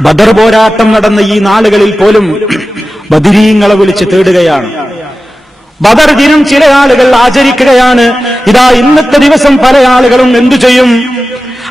ബദർ പോരാട്ടം നടന്ന ഈ നാളുകളിൽ പോലും ബദിരീങ്ങളെ വിളിച്ച് തേടുകയാണ്. ബദർ ദിനം ചില ആളുകൾ ആചരിക്കുകയാണ്. ഇതാ ഇന്നത്തെ ദിവസം പല ആളുകളും എന്തു ചെയ്യും?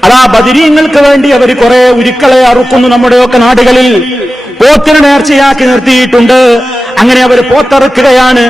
അതാ ബദിരീങ്ങൾക്ക് വേണ്ടി അവർ കുറെ ഉരുക്കളെ അറുക്കുന്നു നമ്മുടെയൊക്കെ നാടുകളിൽ. പോത്തിന് നേർച്ചയാക്കി നിർത്തിയിട്ടുണ്ട്. അങ്ങനെ അവർ പോത്തറുക്കുകയാണ്.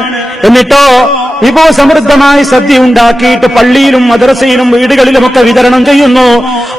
എന്നിട്ടോ വിഭവസമൃദ്ധമായി സദ്യ ഉണ്ടാക്കിയിട്ട് പള്ളിയിലും മദ്രസയിലും വീടുകളിലുമൊക്കെ വിതരണം ചെയ്യുന്നു.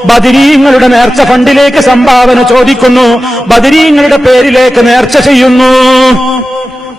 ബദിരീങ്ങളുടെ നേർച്ച ഫണ്ടിലേക്ക് സംഭാവന ചോദിക്കുന്നു. ബദിരീങ്ങളുടെ പേരിലേക്ക് നേർച്ച ചെയ്യുന്നു.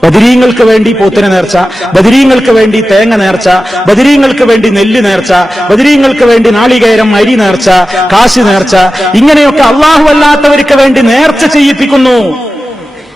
ബദിരീങ്ങൾക്ക് വേണ്ടി പോത്തിന് നേർച്ച ബദിരീങ്ങൾക്ക് വേണ്ടി തേങ്ങ നേർച്ച ബദിരീങ്ങൾക്ക് വേണ്ടി നെല്ല് നേർച്ച ബദിരീങ്ങൾക്ക് വേണ്ടി നാളികേരം അരി നേർച്ച കാശി നേർച്ച ഇങ്ങനെയൊക്കെ അള്ളാഹു അല്ലാത്തവർക്ക് വേണ്ടി നേർച്ച ചെയ്യിപ്പിക്കുന്നു.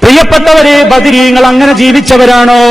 പ്രിയപ്പെട്ടവരെ ബദിരീങ്ങൾ അങ്ങനെ ജീവിച്ചവരാണോ?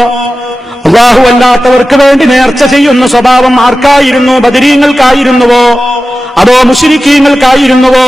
അള്ളാഹു അല്ലാത്തവർക്ക് വേണ്ടി നേർച്ച ചെയ്യുന്ന സ്വഭാവം ആർക്കായിരുന്നു? ബദരീങ്ങൾക്കായിരുന്നുവോ? അതോ മുഷിരിക്കീങ്ങൾക്കായിരുന്നുവോ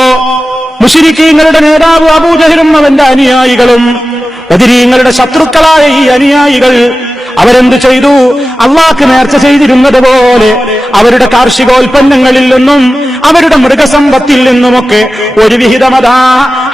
മുഷിരിക്കീങ്ങളുടെ നേതാവ് അബൂജഹലും അവന്റെ അനുയായികളും ബദരീങ്ങളുടെ ശത്രുക്കളായ ഈ അനുയായികൾ അവരെന്ത് ചെയ്തു? അള്ളാഹ് നേർച്ച ചെയ്തിരുന്നത് പോലെ അവരുടെ കാർഷികോൽപ്പന്നങ്ങളിൽ നിന്നും അവരുടെ മൃഗസമ്പത്തിൽ നിന്നുമൊക്കെ ഒരു വിഹിതമതാ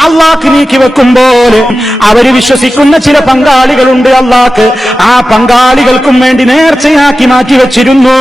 അള്ളാക്ക് നീക്കി വെക്കും പോലെ അവർ വിശ്വസിക്കുന്ന ചില പങ്കാളികളുണ്ട് അള്ളാക്ക് ആ പങ്കാളികൾക്കും വേണ്ടി നേർച്ചയാക്കി മാറ്റി വെച്ചിരുന്നു.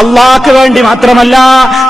അള്ളാഹ്ക്ക് വേണ്ടി മാത്രമല്ല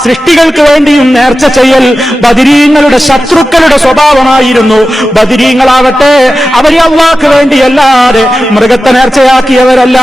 സൃഷ്ടികൾക്ക് വേണ്ടിയും നേർച്ച ചെയ്യൽ ബദിരീങ്ങളുടെ ശത്രുക്കളുടെ സ്വഭാവമായിരുന്നു. ബദിരീങ്ങളാവട്ടെ അവരെ അള്ളാക്ക് വേണ്ടിയല്ലാതെ മൃഗത്തെ നേർച്ചയാക്കിയവരല്ല.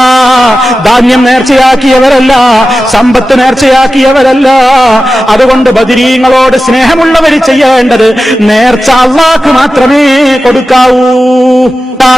ധാന്യം നേർച്ചയാക്കിയവരല്ല. സമ്പത്ത് നേർച്ചയാക്കിയവരല്ല. അതുകൊണ്ട് ബദിരീങ്ങളോട് സ്നേഹമുള്ളവർ ചെയ്യേണ്ടത് നേർച്ച അള്ളാക്ക് മാത്രമേ കൊടുക്കാവൂ.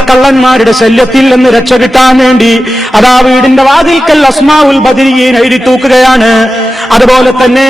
കള്ളന്മാരുടെ ശല്യത്തിൽ നിന്ന് രക്ഷ കിട്ടാൻ വേണ്ടി അതാ വീടിന്റെ വാതിൽക്കൽ അസ്മാവുൽ ബദിരിയെ എഴുതി തൂക്കുകയാണ് അതുപോലെ തന്നെ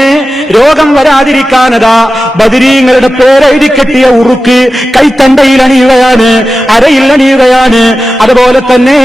രോഗം വരാതിരിക്കാനതാ ബദിരീങ്ങളുടെ പേരെഴുതി കെട്ടിയ ഉറുക്ക് കൈത്തണ്ടയിൽ അണിയുകയാണ് അരയിൽ അണിയുകയാണ്. അതുപോലെ തന്നെ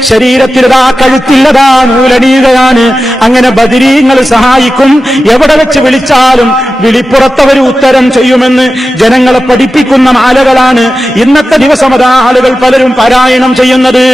ശരീരത്തിലതാ കഴുത്തില്ലതാ നൂലണിയുകയാണ് അങ്ങനെ ബദിരീങ്ങൾ സഹായിക്കും. എവിടെ വെച്ച് വിളിച്ചാലും വിളിപ്പുറത്തവർ ഉത്തരം ചെയ്യുമെന്ന് ജനങ്ങളെ പഠിപ്പിക്കുന്ന മാലകളാണ്. ഇന്നത്തെ ദിവസം അതാ ആളുകൾ പലരും പാരായണം ചെയ്യുന്നത്.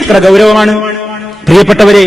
എത്ര ഗൗരവമാണ്. പ്രിയപ്പെട്ടവരെ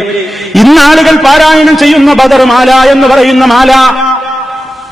ഇന്നാളുകൾ പാരായണം ചെയ്യുന്ന ബദർ മാല എന്ന് പറയുന്ന മാല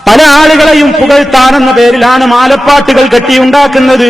പല ആളുകളെയും പുകഴ്ത്താനെന്ന പേരിലാണ് മാലപ്പാട്ടുകൾ കെട്ടിയുണ്ടാക്കുന്നത്.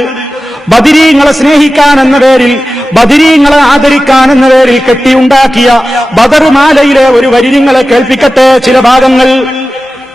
ബദിരീങ്ങളെ സ്നേഹിക്കാൻ എന്ന പേരിൽ ബദിരീങ്ങളെ ആദരിക്കാൻ എന്ന പേരിൽ കെട്ടിയുണ്ടാക്കിയ ബദറുമാലയിലെ ഒരു വരി നിങ്ങളെ കേൾപ്പിക്കട്ടെ ചില ഭാഗങ്ങൾ.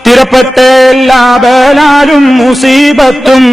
തിരപ്പെട്ട എല്ലാ ബലാലും മുസീബത്തും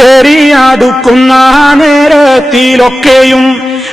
തെറിയാടുക്കുന്ന നേരത്തിലൊക്കെയും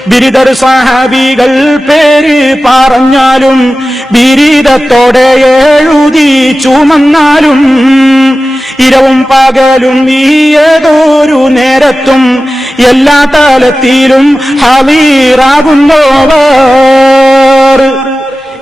ബിരുദർ സഹാബികൾ പേര് പറഞ്ഞാലും ബിരുദത്തോടെ എഴുതി ചുമന്നാലും ഇരവും പകലും ഈ ഏതൊരു നേരത്തും എല്ലാ തലത്തിലും ഹവീറാകുന്നവർ.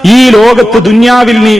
ഈ ലോകത്ത് ദുന്യാവിൽ നീ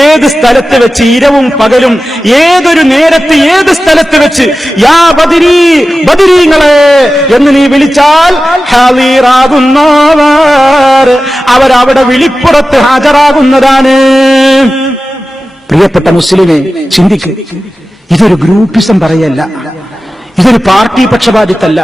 ഏത് സ്ഥലത്ത് വെച്ച് ഇരവും പകലും ഏതൊരു നേരത്ത് ഏത് സ്ഥലത്ത് വെച്ച് യാ ബദിരി ബദിരീങ്ങളെ എന്ന് നീ വിളിച്ചാൽ അവരവിടെ വിളിപ്പുറത്ത് ഹാജരാകുന്നതാണ്. പ്രിയപ്പെട്ട മുസ്ലിമെ ചിന്തിക്ക്. ഇതൊരു ഗ്രൂപ്പിസം പറയല്ല. ഇതൊരു പാർട്ടി പക്ഷപാതിത്തല്ല.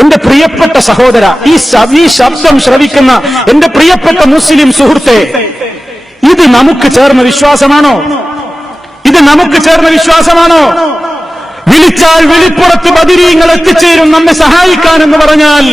എന്റെ പ്രിയപ്പെട്ട സഹോദര ഈ ഈ ശബ്ദം ശ്രവിക്കുന്ന എന്റെ പ്രിയപ്പെട്ട മുസ്ലിം സുഹൃത്തെ ഇത് നമുക്ക് ചേർന്ന വിശ്വാസമാണോ? ഇത് നമുക്ക് ചേർന്ന വിശ്വാസമാണോ? വിളിച്ചാൽ വിളിപ്പുറത്ത് ബദിരീങ്ങൾ എത്തിച്ചേരും നമ്മെ സഹായിക്കാൻ എന്ന് പറഞ്ഞാൽ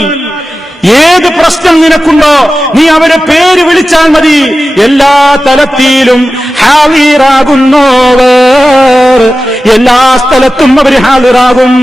ഏത് പ്രശ്നം നിനക്കുണ്ടോ നീ അവരെ പേര് വിളിച്ചാൽ മതി. എല്ലാ തലത്തിലും ഹാവീറാകുന്നോവർ എല്ലാ സ്ഥലത്തും അവർ ഹാളിറാകും.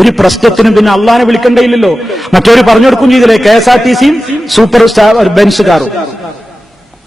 ഒരു പ്രശ്നത്തിനും പിന്നെ അള്ളാനെ വിളിക്കണ്ടയില്ലല്ലോ മറ്റൊരു പറഞ്ഞു കൊടുക്കും ചെയ്തില്ലേ? കെ എസ് ആർ ടി സിയും സൂപ്പർ സ്റ്റാർ ബെൻസ് കാറും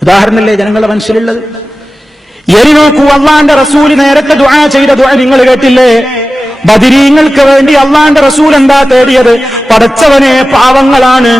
ഉദാഹരണല്ലേ ജനങ്ങളുടെ മനസ്സിലുള്ളത്? എരി നോക്കൂ അള്ളാന്റെ റസൂൽ നേരത്തെ ദുആ ചെയ്ത ദുആ നിങ്ങൾ കേട്ടില്ലേ? ബദിരീങ്ങൾക്ക് വേണ്ടി അള്ളാന്റെ റസൂൽ എന്താ തേടിയത്? പടച്ചവനെ പാവങ്ങളാണ്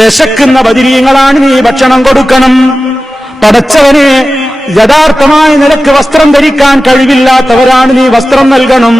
വിശക്കുന്ന ബദിരീങ്ങളാണ് നീ ഭക്ഷണം കൊടുക്കണം. പടച്ചവനെ യഥാർത്ഥമായ നിലയ്ക്ക് വസ്ത്രം ധരിക്കാൻ കഴിവില്ലാത്തവരാണ് നീ വസ്ത്രം നൽകണം.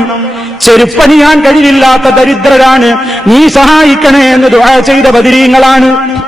ചെരുപ്പണിയാൻ കഴിയില്ലാത്ത ദരിദ്രരാണ്. നീ സഹായിക്കണേ എന്ന് ദുആ ചെയ്ത ബദിരീങ്ങളാണ്.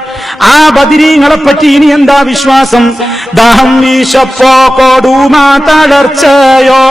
ആ ബദിരീങ്ങളെ പറ്റി ഇനി എന്താ വിശ്വാസം? ദാഹം വീശപ്പോ കൊടുമാ തളർച്ചയോ?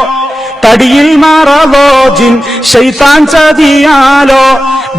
തടിയിൽ മാറവോ ജിൻ ശൈത്താൻ ചതിയാലോ?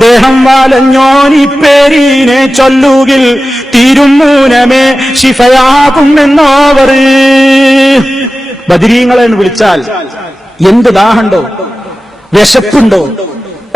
ദേഹം വാലഞ്ഞോനി പേരീനെ ചൊല്ലുകിൽ തിരുമൂനമേ ശിഫയാകുമെന്നോവർ. ബദിരീങ്ങളെ എന്ന് വിളിച്ചാൽ എന്ത് ദാഹമുണ്ടോ വിശപ്പുണ്ടോ?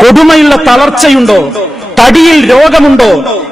കൊടുമയുള്ള തളർച്ചയുണ്ടോ? തടിയിൽ രോഗമുണ്ടോ?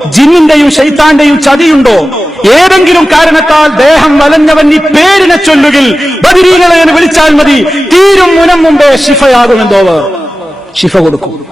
ജിന്നിന്റെയും ശൈത്താന്റെയും ചതിയുണ്ടോ? ഏതെങ്കിലും കാരണത്താൽ ദേഹം വലഞ്ഞവൻ ഈ പേരിനെ ചൊല്ലുകിൽ ബദിരീകളെ എന്ന് വിളിച്ചാൽ മതി. തീരും മുനം മുമ്പേ ശിഫയാകുമെന്തോ ശിഫ കൊടുക്കും.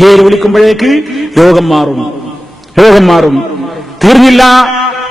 പേര് വിളിക്കുമ്പോഴേക്ക് രോഗം മാറും. രോഗം മാറും. തീർന്നില്ല.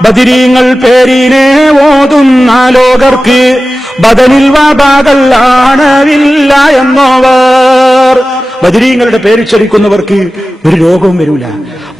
ബദിരീങ്ങൾ പേരിനെ ഓതുന്ന ലോകർക്ക് ബദലിൽ വാബാകല്ലാണവില്ല എന്നോവർ. ബദിരീങ്ങളുടെ പേര് ചൊരിക്കുന്നവർക്ക് ഒരു രോഗവും വരൂല.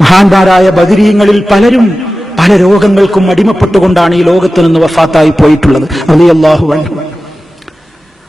മഹാന്മാരായ ബദിരീങ്ങളിൽ പലരും പല രോഗങ്ങൾക്കും അടിമപ്പെട്ടുകൊണ്ടാണ് ഈ ലോകത്ത് നിന്ന് വഫാത്തായി പോയിട്ടുള്ളത്. അലിയല്ലാഹു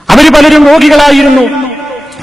അവർ പലരും രോഗികളായിരുന്നു.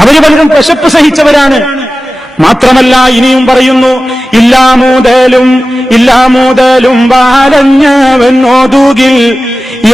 അവർ പലരും പ്രശപ്പ് സഹിച്ചവരാണ്. മാത്രമല്ല ഇനിയും പറയുന്നു ഇല്ലാമൂതലും ഇല്ലാമൂതലും വാലഞ്ഞവൻ ഓതുകിൽ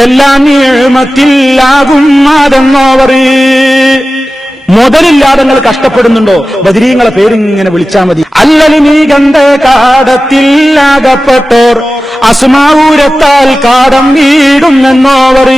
എല്ലാ നീഴ്മത്തില്ലാകും അതെന്നോവർ മുതലില്ലാതെ നിങ്ങൾ കഷ്ടപ്പെടുന്നുണ്ടോ? ബദിരീങ്ങളെ പേരിങ്ങനെ വിളിച്ചാൽ മതി. അല്ലലി നീ കണ്ട കാടത്തില്ലാകപ്പെട്ടോർ അസുമാവൂരത്താൽ കാടം വീടുമെന്നോവർ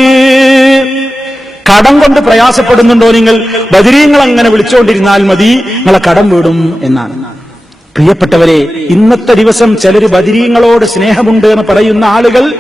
കടം കൊണ്ട് പ്രയാസപ്പെടുന്നുണ്ടോ നിങ്ങൾ? ബദിരീങ്ങൾ അങ്ങനെ വിളിച്ചുകൊണ്ടിരുന്നാൽ മതി. നിങ്ങളെ കടം വീടും എന്നാണ്. പ്രിയപ്പെട്ടവരെ ഇന്നത്തെ ദിവസം ചിലര് ബദിരീങ്ങളോട് സ്നേഹമുണ്ട് എന്ന് പറയുന്ന ആളുകൾ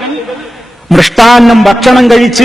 മൃഷ്ടാന്നം ഭക്ഷണം കഴിച്ച്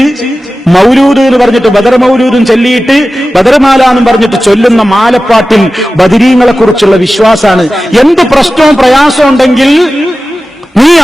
മൗലൂദ് എന്ന് പറഞ്ഞിട്ട് ബദർ മൗലൂദും ചൊല്ലിയിട്ട് ബദർമാല എന്നും പറഞ്ഞിട്ട് ചൊല്ലുന്ന മാലപ്പാട്ടിൽ ബദിരീങ്ങളെ കുറിച്ചുള്ള വിശ്വാസാണ്. എന്ത് പ്രശ്നവും പ്രയാസവും ഉണ്ടെങ്കിൽ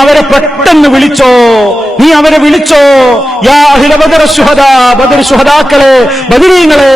അവരെ പെട്ടെന്ന് വിളിച്ചോ? നീ അവരെ വിളിച്ചോ? യാ അഹില ബദർ സുഹദാ ബദർ സുഹദാക്കളെ ബദരീങ്ങളെ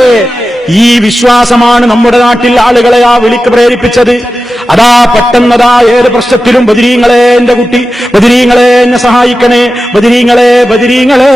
ഈ വിശ്വാസമാണ് നമ്മുടെ നാട്ടിൽ ആളുകളെ ആ വിളിക്ക് പ്രേരിപ്പിച്ചത്. അതാ പെട്ടെന്നതാ ഏത് പ്രശ്നത്തിലും ബദിരീങ്ങളെ എന്റെ കുട്ടി ബദിരീങ്ങളെ എന്നെ സഹായിക്കണേ ബദിരീങ്ങളെ ബദിരീങ്ങളെ.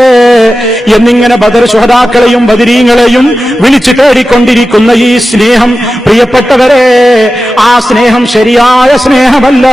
എന്നിങ്ങനെ ബദർ സുഹതാക്കളെയും ബദിരീങ്ങളെയും വിളിച്ചു തേടിക്കൊണ്ടിരിക്കുന്ന ഈ സ്നേഹം പ്രിയപ്പെട്ടവരെ ആ സ്നേഹം ശരിയായ സ്നേഹമല്ല.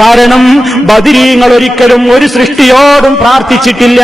കാരണം ബദിരീങ്ങൾ ഒരിക്കലും ഒരു സൃഷ്ടിയോടും പ്രാർത്ഥിച്ചിട്ടില്ല.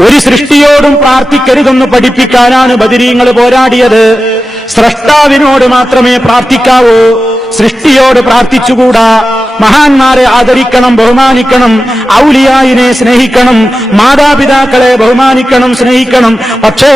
ഒരു സൃഷ്ടിയോടും പ്രാർത്ഥിക്കരുതെന്ന് പഠിപ്പിക്കാനാണ് ബദിരീങ്ങൾ പോരാടിയത്. സ്രഷ്ടാവിനോട് മാത്രമേ പ്രാർത്ഥിക്കാവൂ സൃഷ്ടിയോട് പ്രാർത്ഥിച്ചുകൂടാ. മഹാന്മാരെ ആദരിക്കണം ബഹുമാനിക്കണം ഔലിയായിനെ സ്നേഹിക്കണം മാതാപിതാക്കളെ ബഹുമാനിക്കണം സ്നേഹിക്കണം. പക്ഷേ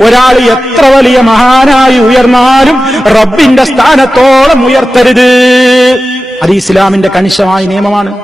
ഒരാൾ എത്ര വലിയ മഹാനായി ഉയർന്നാലും റബ്ബിന്റെ സ്ഥാനത്തോളം ഉയർത്തരുത്. അത് ഇസ്ലാമിന്റെ കണിശമായ നിയമമാണ്.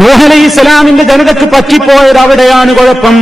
നൂഹലി ഇസ്ലാമിന്റെ ജനതയ്ക്ക് പറ്റിപ്പോയത് അവിടെയാണ് കുഴപ്പം.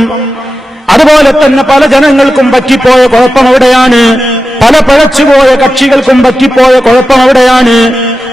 അതുപോലെ തന്നെ പല ജനങ്ങൾക്കും പറ്റിപ്പോയ കുഴപ്പം അവിടെയാണ്. പല പഴച്ചുപോയ കക്ഷികൾക്കും പറ്റിപ്പോയ കുഴപ്പം അവിടെയാണ്.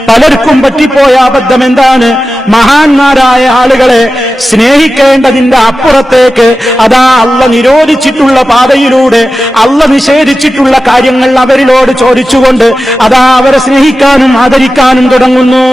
പലർക്കും പറ്റിപ്പോയ അബദ്ധം എന്താണ്? മഹാന്മാരായ ആളുകളെ സ്നേഹിക്കേണ്ടതിന്റെ അപ്പുറത്തേക്ക് അതാ അല്ല നിരോധിച്ചിട്ടുള്ള പാതയിലൂടെ അല്ല നിഷേധിച്ചിട്ടുള്ള കാര്യങ്ങൾ അവരിലോട് ചോദിച്ചുകൊണ്ട് അതാ അവരെ സ്നേഹിക്കാനും ആദരിക്കാനും തുടങ്ങുന്നു.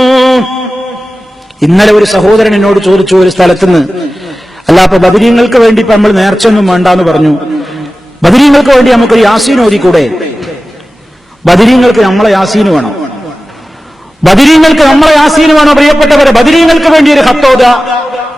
ഇന്നലെ ഒരു സഹോദരൻ എന്നോട് ചോദിച്ചു ഒരു സ്ഥലത്തുനിന്ന് അല്ല അപ്പൊ ബദരീങ്ങൾക്ക് വേണ്ടി ഇപ്പൊ നമ്മൾ നേർച്ചയൊന്നും വേണ്ടാന്ന് പറഞ്ഞു. ബദരീങ്ങൾക്ക് വേണ്ടി നമുക്കൊരു യാസീൻ ഓതിക്കൂടെ? ബദരീങ്ങൾക്ക് നമ്മളെ യാസീന് വേണം. ബദിരീങ്ങൾക്ക് നമ്മളെ യാസീന് വേണോ പ്രിയപ്പെട്ടവരെ. ബദിരീങ്ങൾക്ക് വേണ്ടി ഒരു ഹത്തോദ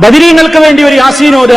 ബദിരീങ്ങൾക്ക് വേണ്ടി ഒരു യാസീനോദ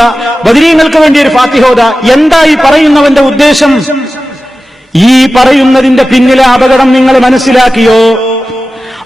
ബദിരീങ്ങൾക്ക് വേണ്ടി ഒരു ഫാത്തിഹോദ എന്താ ഈ പറയുന്നവന്റെ ഉദ്ദേശം? ഈ പറയുന്നതിന്റെ പിന്നിലെ അപകടം നിങ്ങൾ മനസ്സിലാക്കിയോ?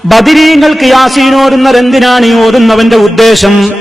ബദിരീങ്ങൾക്ക് യാസീൻ ഓടുന്നത് എന്തിനാണ് ഈ ഓടുന്നവന്റെ ഉദ്ദേശം?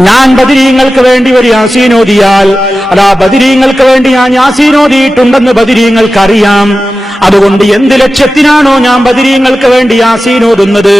ഞാൻ ബദിരീങ്ങൾക്ക് വേണ്ടി ഒരു യാസീൻ ഓതിയാൽ അതാ ബദിരീങ്ങൾക്ക് വേണ്ടി ഞാൻ യാസീൻ ഓതിയിട്ടുണ്ടെന്ന് ബദിരീങ്ങൾക്ക് അറിയാം അതുകൊണ്ട് എന്ത് ലക്ഷ്യത്തിനാണോ ഞാൻ ബദിരീങ്ങൾക്ക് വേണ്ടി യാസീൻ ഓതുന്നത്?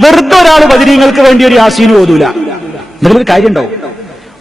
വെറുതെ ഒരാൾ ബദിരീങ്ങൾക്ക് വേണ്ടി ഒരു യാസീൻ ഓതൂല. എന്തെങ്കിലും ഒരു കാര്യം ഉണ്ടോ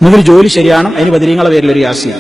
ഒന്നുകിൽ ജോലി ശരിയാണ് അതിന് ബദിരീങ്ങളെ ഒരു യാസീൻ.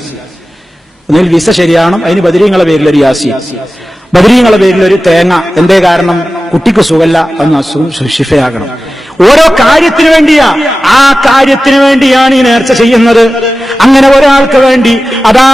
ഒന്നുകിൽ വിസ ശരിയാണ് അതിന് ബദിരീങ്ങളെ ഒരു യാസീൻ. ബദിരീങ്ങളെ പേരിൽ ഒരു തേങ്ങ എന്തേ കാരണം? കുട്ടിക്ക് സുഖല്ല അന്ന് ശിഫയാകണം. ഓരോ കാര്യത്തിന് വേണ്ടിയാ ആ കാര്യത്തിന് വേണ്ടിയാണ് ഈ നേർച്ച ചെയ്യുന്നത്. അങ്ങനെ ഒരാൾക്ക് വേണ്ടി അതാ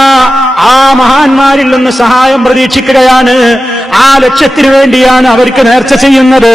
ആ മഹാന്മാരിൽ നിന്ന് സഹായം പ്രതീക്ഷിക്കുകയാണ്. ആ ലക്ഷ്യത്തിന് വേണ്ടിയാണ് അവർക്ക് നേർച്ച ചെയ്യുന്നത്.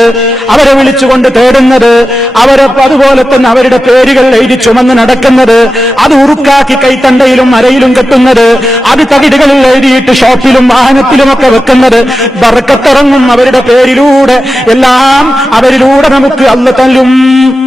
അവരെ വിളിച്ചുകൊണ്ട് തേടുന്നത്. അവരെ അതുപോലെ തന്നെ അവരുടെ പേരുകൾ എഴുതി ചുമന്ന് നടക്കുന്നത്. അത് ഉറുക്കാക്കി കൈത്തണ്ടയിലും അരയിലും കെട്ടുന്നത്. അത് തകിടുകളിൽ എഴുതിയിട്ട് ഷോപ്പിലും വാഹനത്തിലുമൊക്കെ വെക്കുന്നത്. ബറക്കത്തിറങ്ങും അവരുടെ പേരിലൂടെ. എല്ലാം അവരിലൂടെ നമുക്ക് അല്ല തല്ലും.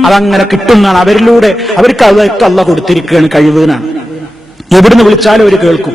അതങ്ങനെ കിട്ടുന്നതാണ് അവരിലൂടെ. അവർക്ക് അതൊക്കെ അല്ല കൊടുത്തിരിക്കുകയാണ് കഴിവെന്നാണ് എവിടുന്ന് വിളിച്ചാലും അവർ കേൾക്കും.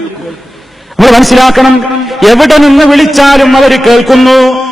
നമ്മൾ മനസ്സിലാക്കണം. എവിടെ നിന്ന് വിളിച്ചാലും അവർ കേൾക്കുന്നു.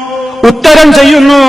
ഉത്തരം ചെയ്യുന്നു.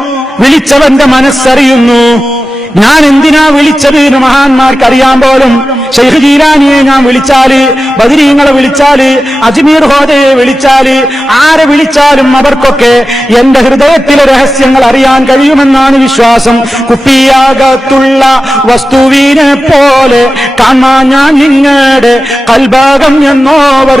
വിളിച്ചവന്റെ മനസ്സറിയുന്നു. ഞാൻ എന്തിനാ വിളിച്ചത് മഹാന്മാർക്ക് അറിയാൻ പോലും ഷെയ്ഖ് ജീലാനിയെ ഞാൻ വിളിച്ചാൽ ബദിരീങ്ങളെ വിളിച്ചാൽ അജ്മീർ ഹോദയെ വിളിച്ചാൽ ആരെ വിളിച്ചാലും അവർക്കൊക്കെ എന്റെ ഹൃദയത്തിലെ രഹസ്യങ്ങൾ അറിയാൻ കഴിയുമെന്നാണ് വിശ്വാസം. കുപ്പിയാകത്തുള്ള വസ്തുവിനെ പോലെ കാണാൻ ഞാൻ നിങ്ങളുടെ കൽഭാഗം എന്നോവർ.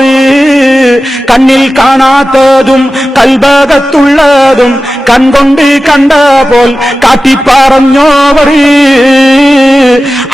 കണ്ണിൽ കാണാത്തതും കൽഭാഗത്തുള്ളതും കൺകൊണ്ട് കണ്ട പോൽ കാട്ടിപ്പറഞ്ഞോവർ.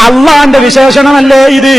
അള്ളാന്റെ വിശേഷണമല്ലേ ഇത്?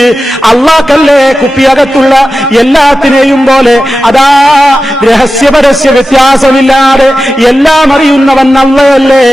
അള്ളാക്കല്ലേ കുപ്പിയകത്തുള്ള എല്ലാത്തിനെയും പോലെ. അതാ രഹസ്യപരസ്യ വ്യത്യാസമില്ലാതെ എല്ലാം അറിയുന്നവൻ അള്ളയല്ലേ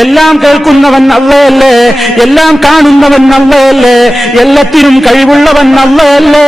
എല്ലാം കേൾക്കുന്നവൻ അള്ളയല്ലേ എല്ലാം കാണുന്നവൻ അള്ളയല്ലേ എല്ലാത്തിനും കഴിവുള്ളവൻ അള്ളയല്ലേ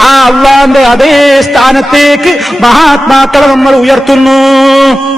ആ അള്ളാന്റെ അതേ സ്ഥാനത്തേക്ക് മഹാത്മാക്കളെ നമ്മൾ ഉയർത്തുന്നു.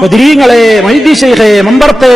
ബദിരീങ്ങളെ മൈദീശേ മമ്പർത്തെ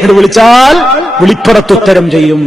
എന്ന് വിളിച്ചാൽ വിളിപ്പുറത്തുത്തരം ചെയ്യും.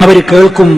അവർ കേൾക്കും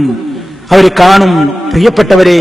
അവർ കാണും. പ്രിയപ്പെട്ടവരെ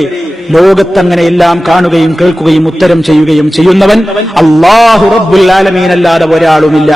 ലോകത്തങ്ങനെ എല്ലാം കാണുകയും കേൾക്കുകയും ഉത്തരം ചെയ്യുകയും ചെയ്യുന്നവൻ അള്ളാഹു റബ്ബുൽ ഒരാളുമില്ല.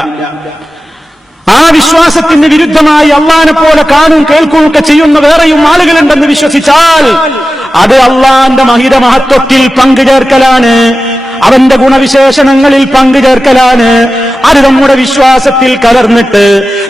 ആ വിശ്വാസത്തിന് വിരുദ്ധമായി അള്ളാനെ പോലെ കാണും കേൾക്കുകയൊക്കെ ചെയ്യുന്ന വേറെയും ആളുകളുണ്ടെന്ന് വിശ്വസിച്ചാൽ അത് അള്ളാന്റെ മഹിത മഹത്വത്തിൽ പങ്കുചേർക്കലാണ് അവന്റെ ഗുണവിശേഷണങ്ങളിൽ പങ്കുചേർക്കലാണ് അത് നമ്മുടെ വിശ്വാസത്തിൽ കലർന്നിട്ട്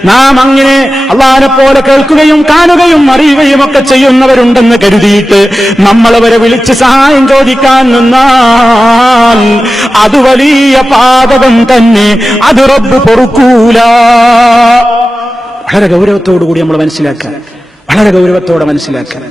നാം അങ്ങനെ അള്ളാനെ പോലെ കേൾക്കുകയും കാണുകയും അറിയുകയും ഒക്കെ ചെയ്യുന്നവരുണ്ടെന്ന് കരുതിയിട്ട് നമ്മളവരെ വിളിച്ച് സഹായം ചോദിക്കാൻ നിന്നാൽ അത് വലിയ പാതകം തന്നെ. അത് റബ്ബ് പൊറുക്കൂല. വളരെ ഗൗരവത്തോടു കൂടി നമ്മൾ മനസ്സിലാക്കാൻ വളരെ ഗൗരവത്തോടെ മനസ്സിലാക്കാൻ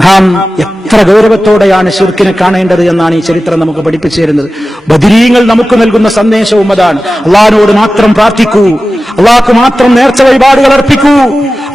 നാം എത്ര ഗൗരവത്തോടെയാണ് ശിർക്കിനെ കാണേണ്ടത് എന്നാണ് ഈ ചരിത്രം നമുക്ക് പഠിപ്പിച്ചു തരുന്നത്. ബദിരീങ്ങൾ നമുക്ക് നൽകുന്ന സന്ദേശവും അതാണ്. അള്ളാഹിനോട് മാത്രം പ്രാർത്ഥിക്കൂ. അള്ളാഹ്ക്ക് മാത്രം നേർച്ച വഴിപാടുകൾ അർപ്പിക്കൂ.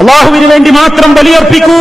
അള്ളാഹുവിന് വേണ്ടി മാത്രം ബലിയർപ്പിക്കൂ.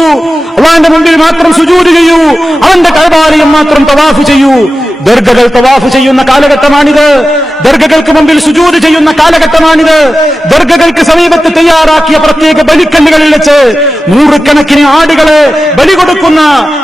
അള്ളാഹിന്റെ മുമ്പിൽ മാത്രം സുജൂര് ചെയ്യൂ. അവന്റെ കൈകാര്യം മാത്രം തവാഫ് ചെയ്യൂ. ദർഗകൾ തവാഫ് ചെയ്യുന്ന കാലഘട്ടമാണിത്. ദർഗകൾക്ക് മുമ്പിൽ സുജൂത് ചെയ്യുന്ന കാലഘട്ടമാണിത്. ദർഗകൾക്ക് സമീപത്ത് തയ്യാറാക്കിയ പ്രത്യേക ബലിക്കല്ലുകളിൽ വെച്ച് നൂറുകണക്കിന് ആടുകളെ ബലി കൊടുക്കുന്ന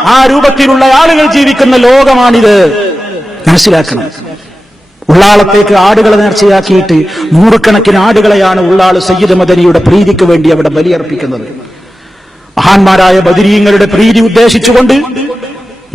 ആ രൂപത്തിലുള്ള ആളുകൾ ജീവിക്കുന്ന ലോകമാണിത്. മനസ്സിലാക്കണം. ഉള്ളാളത്തേക്ക് ആടുകളെ നേർച്ചയാക്കിയിട്ട് നൂറുകണക്കിന് ആടുകളെയാണ് ഉള്ളാൾ സയ്യിദ് മദനിയുടെ പ്രീതിക്ക് വേണ്ടി അവിടെ ബലിയർപ്പിക്കുന്നത്. മഹാന്മാരായ ബദിരീങ്ങളുടെ പ്രീതി ഉദ്ദേശിച്ചുകൊണ്ട്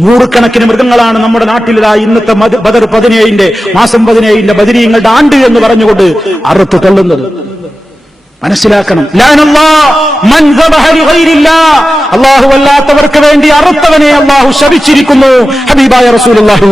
നൂറുകണക്കിന് മൃഗങ്ങളാണ് നമ്മുടെ നാട്ടിലായി ഇന്നത്തെ ബദർ പതിനേഴിന്റെ മാസം പതിനേഴിന്റെ ബദിരീങ്ങളുടെ ആണ്ട് എന്ന് പറഞ്ഞുകൊണ്ട് അറുത്ത് തള്ളുന്നത്. മനസ്സിലാക്കണം. അള്ളാഹു അല്ലാത്തവർക്ക് വേണ്ടി അറുത്തവനെ അള്ളാഹു ശപിച്ചിരിക്കുന്നു. ഹബീബായ റസൂലുള്ളാഹി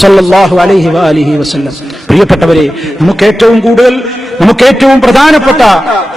സ്വല്ലല്ലാഹു അലൈഹി വസല്ലം. പ്രിയപ്പെട്ടവരെ നമുക്ക് ഏറ്റവും കൂടുതൽ നമുക്ക് ഏറ്റവും പ്രധാനപ്പെട്ട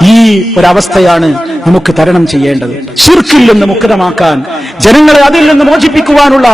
ഈ ഒരവസ്ഥയാണ് നമുക്ക് തരണം ചെയ്യേണ്ടത്. ശിർക്കിൽ നിന്ന് മുക്തമാക്കാൻ ജനങ്ങളെ അതിൽ നിന്ന് മോചിപ്പിക്കുവാനുള്ള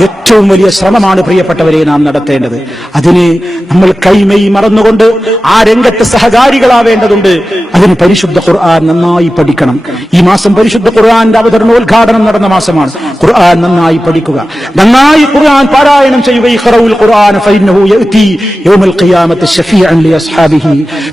ഏറ്റവും വലിയ ശ്രമമാണ് പ്രിയപ്പെട്ടവരെ നാം നടത്തേണ്ടത്. അതിന് നമ്മൾ കൈമൈ മറന്നുകൊണ്ട് ആ രംഗത്ത് സഹകാരികളാവേണ്ടതുണ്ട്. അതിന് പരിശുദ്ധ ഖുർആൻ നന്നായി പഠിക്കണം. ഈ മാസം പരിശുദ്ധ ഖുർആന്റെ അവതരണോദ്ഘാടനം നടന്ന മാസമാണ്. ഖുർആൻ നന്നായി പഠിക്കുക. നന്നായി ഖുർആൻ പാരായണം ചെയ്യുക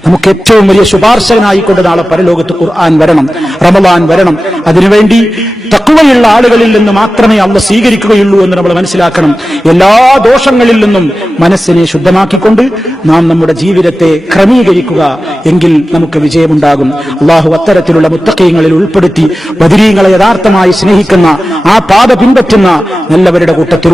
നമുക്ക് ഏറ്റവും വലിയ ശുപാർശകനായിക്കൊണ്ട് നാളെ പരലോകത്ത് ഖുർആൻ വരണം റമദാൻ വരണം. അതിനുവേണ്ടി തക്കുവയുള്ള ആളുകളിൽ നിന്ന് മാത്രമേ അള്ള സ്വീകരിക്കുകയുള്ളൂ എന്ന് നമ്മൾ മനസ്സിലാക്കണം. എല്ലാ ദോഷങ്ങളിൽ നിന്നും മനസ്സിനെ ശുദ്ധമാക്കിക്കൊണ്ട് നാം നമ്മുടെ ജീവിതത്തെ ക്രമീകരിക്കുക എങ്കിൽ നമുക്ക് വിജയമുണ്ടാകും. അള്ളാഹു അത്തരത്തിലുള്ള മുത്തക്കയങ്ങളിൽ ഉൾപ്പെടുത്തി ബദിരീങ്ങളെ യഥാർത്ഥമായി സ്നേഹിക്കുന്ന ആ പാത പിൻപറ്റുന്ന നല്ലവരുടെ കൂട്ടത്തിൽ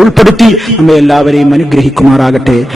ഉൾപ്പെടുത്തി നമ്മെ എല്ലാവരെയും അനുഗ്രഹിക്കുമാറാകട്ടെ.